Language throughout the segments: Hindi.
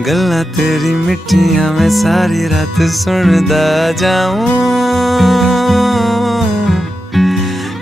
गल्ला तेरी मिट्टियाँ मैं सारी रात सुनदा जाऊँ।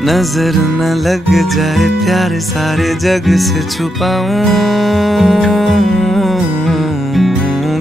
नज़र न लग जाए प्यार सारे जग से छुपाऊं।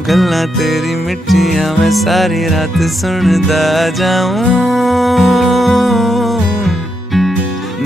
गल्ला तेरी मिट्टियाँ मैं सारी रात सुनदा जाऊँ।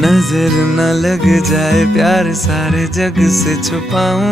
नज़र न लग जाए प्यार सारे जग से छुपाऊं।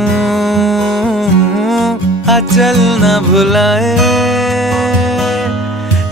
चल न भुलाए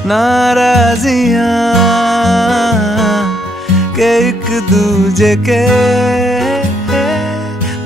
नाराजियाँ के एक दूजे के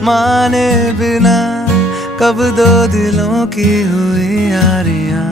माने बिना कब दो दिलों की हुई यारियाँ।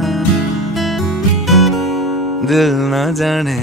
दिल न जाने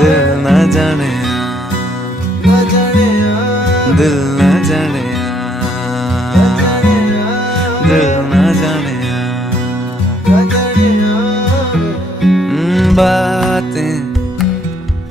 दिल न जाने दिल न जाने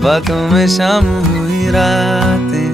बातों में शाम हुई रातें,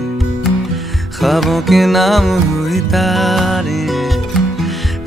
ख्वाबों के नाम हुई तारे,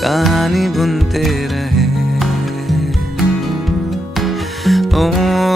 कहानी बुनते रहे। ओ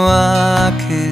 आँखें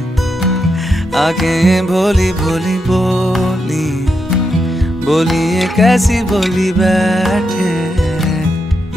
आँखें भोली भोली बोली बोली ये कैसी बोली बैठे,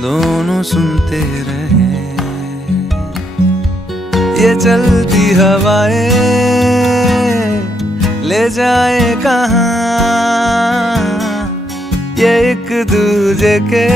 दोनों सुनते रहे। ये चलती हवाएँ। ले जाए कहाँ? ये एक दूजे के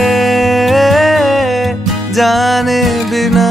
जाने बिना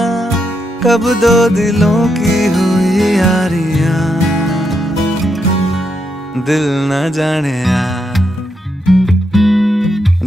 कब दो दिलों की हुई यारियाँ। दिल न जाने आ,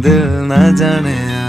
दिल न जाने आ,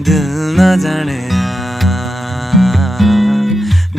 दिल न जाने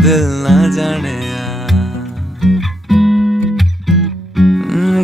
दिल न जाने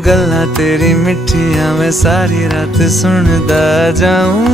गल्ला तेरी मिठिया मैं सारी रात सुनदा जाऊँ।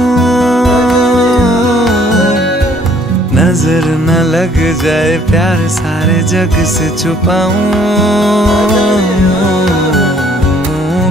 नज़र न लग जाए प्यार सारे जग से छुपाऊं।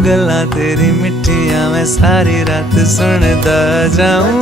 गला तेरी मिट्टियाँ मैं सारी रात सुनता जाऊँ।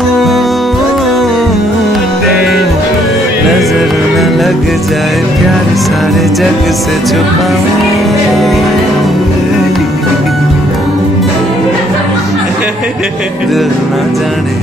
नज़र न लग जाए प्यार सारे जग से छुपाऊं दिल न जाने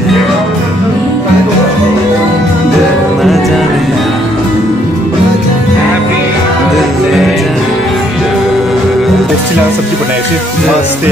चिला सब्ज़ी बनाए थे। मस्त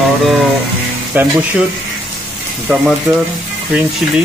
और बैम्बू शूट टमाटर ग्रीन चिली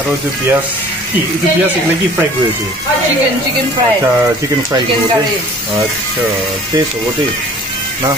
और जो प्याज কি এটা পেঁয়াজ এগুলো কি ফ্রাই করেছে চিকেন চিকেন ফ্রাই আচ্ছা চিকেন ফ্রাই করেছে আচ্ছা তেল ওটি না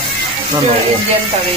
না না Indian curry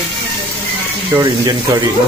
sure Indian curry না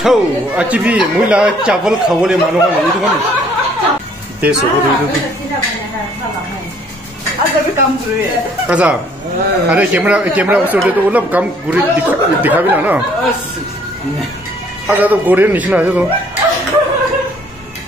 ছৌ আজি বি মুলা চাবল খাবলে মানুহ এইটো মানে তেল ওটি এইটো কাজা আরে ক্যামেরা ক্যামেরা ওচৰতে তো অলপ কাম ঘূৰি দেখাবি না ন কাজা তো গড়ীৰ নিচিনা আছে তো